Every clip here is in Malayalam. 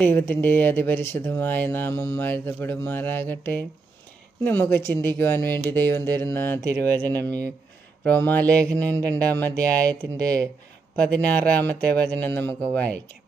ദൈവത്തിന്റെ അതിപരിശുദ്ധമായ നാമം വാഴ്ത്തപ്പെടുമാറാകട്ടെ. നമുക്ക് ചിന്തിക്കുവാൻ വേണ്ടി ദൈവം തരുന്ന തിരുവചനം റോമാലേഖനൻ റോമാലേഖനം രണ്ടാം അധ്യായത്തിന്റെ പതിനാറാമത്തെ വചനം നമുക്ക് വായിക്കാം.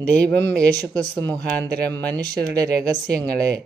ദൈവം യേശുക്രിസ്തു മുഖാന്തരം മനുഷ്യരുടെ രഹസ്യങ്ങളെ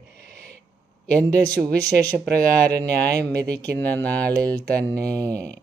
എന്റെ സുവിശേഷപ്രകാരം ന്യായം വിധിക്കുന്ന നാളിൽ തന്നെ.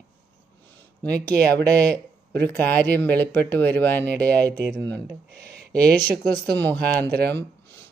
നോക്കി അവിടെ ഒരു കാര്യം വെളിപ്പെട്ടു വരുവാനിടയായിത്തീരുന്നുണ്ട്. യേശുക്രിസ്തു മുഖാന്തരം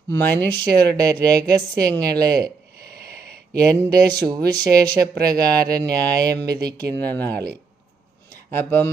മനുഷ്യരുടെ രഹസ്യങ്ങളെ എന്റെ സുവിശേഷപ്രകാരം ന്യായം വിധിക്കുന്ന നാളിൽ. അപ്പം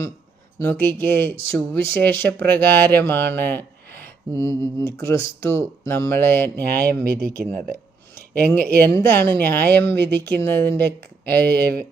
നോക്കിക്കേ സുവിശേഷപ്രകാരമാണ് പ്രകാരമാണ് ക്രിസ്തു നമ്മളെ ന്യായം വിധിക്കുന്നത്. എങ് എന്താണ് ന്യായം വിധിക്കുന്നതിന്റെ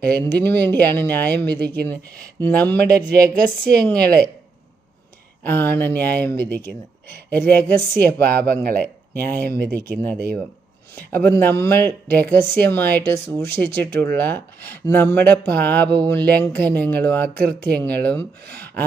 എന്തിനു വേണ്ടിയാണ് ന്യായം വിധിക്കുന്നത്? നമ്മുടെ രഹസ്യങ്ങളെ ആണ് ന്യായം വിധിക്കുന്നത്. രഹസ്യ പാപങ്ങളെ ന്യായം വിധിക്കുന്ന ദൈവം. അപ്പം നമ്മൾ രഹസ്യമായിട്ട് സൂക്ഷിച്ചിട്ടുള്ള നമ്മുടെ പാപവും ലംഘനങ്ങളും അകൃത്യങ്ങളും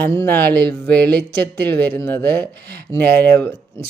അന്നാളിൽ വെളിച്ചത്തിൽ വരുന്നത്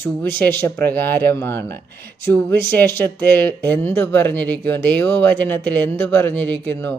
സുവിശേഷ പ്രകാരമാണ്. സുവിശേഷത്തിൽ എന്തു പറഞ്ഞിരിക്കുന്നു? ദൈവവചനത്തിൽ എന്തു പറഞ്ഞിരിക്കുന്നു?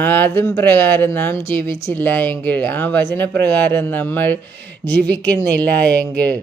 അതും പ്രകാരം നാം ജീവിച്ചില്ല എങ്കിൽ ആ വചനപ്രകാരം നമ്മൾ ജീവിക്കുന്നില്ല എങ്കിൽ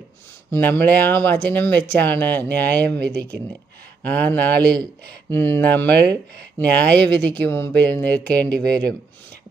നമ്മളെ ആ വചനം വെച്ചാണ് ന്യായം വിധിക്കുന്നത്. ആ നാളിൽ നമ്മൾ ന്യായവിധിക്ക് മുമ്പിൽ നിൽക്കേണ്ടി വരും.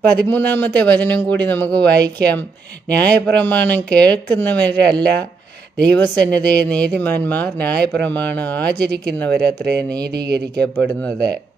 പതിമൂന്നാമത്തെ വചനം കൂടി നമുക്ക് വായിക്കാം. ന്യായപ്രമാണം കേൾക്കുന്നവരല്ല ദൈവസന്നിധയെ നീതിമാന്മാർ. ന്യായപ്രമാണം ആചരിക്കുന്നവരത്രേ നീതീകരിക്കപ്പെടുന്നത്.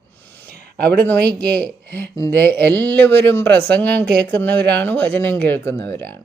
അവിടെ നോക്കിക്കേ ദേ- എല്ലാവരും പ്രസംഗം കേൾക്കുന്നവരാണ് വചനം കേൾക്കുന്നവരാണ്.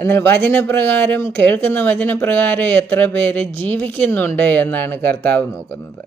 എന്നാൽ വചനപ്രകാരം കേൾക്കുന്ന വചനപ്രകാരം എത്ര പേര് ജീവിക്കുന്നുണ്ട് എന്നാണ് കർത്താവ് നോക്കുന്നത്.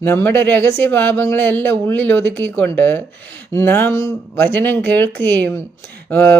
നമ്മുടെ രഹസ്യ പാപങ്ങളെല്ലാം ഉള്ളിൽ ഒതുക്കിക്കൊണ്ട് നാം വചനം കേൾക്കുകയും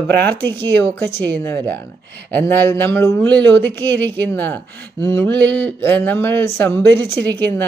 പ്രാർത്ഥിക്കുകയും ഒക്കെ ചെയ്യുന്നവരാണ്. എന്നാൽ നമ്മൾ ഉള്ളിൽ ഒതുക്കിയിരിക്കുന്ന ഉള്ളിൽ നമ്മൾ സംഭരിച്ചിരിക്കുന്ന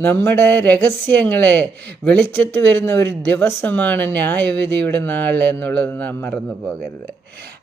നമ്മുടെ രഹസ്യങ്ങളെ വെളിച്ചത്ത് വരുന്ന ഒരു ദിവസമാണ് ന്യായവിധിയുടെ നാൾ എന്നുള്ളത് നാം മറന്നു പോകരുത്.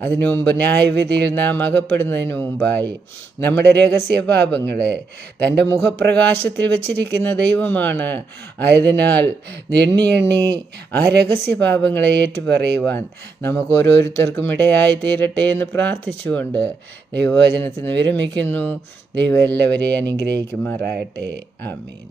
അതിനു മുമ്പ് ന്യായവിധിയിൽ നാം അകപ്പെടുന്നതിന് മുമ്പായി നമ്മുടെ രഹസ്യ പാപങ്ങളെ തന്റെ മുഖപ്രകാശത്തിൽ വച്ചിരിക്കുന്ന ദൈവമാണ്. ആയതിനാൽ എണ്ണി എണ്ണി ആ രഹസ്യ പാപങ്ങളെ ഏറ്റുപറയുവാൻ നമുക്ക് ഓരോരുത്തർക്കും ഇടയായി തീരട്ടെ എന്ന് പ്രാർത്ഥിച്ചുകൊണ്ട് ദൈവവചനത്തിന് വിരമിക്കുന്നു. ദൈവം എല്ലാവരെയും അനുഗ്രഹിക്കുമാറാകട്ടെ. ആമീൻ.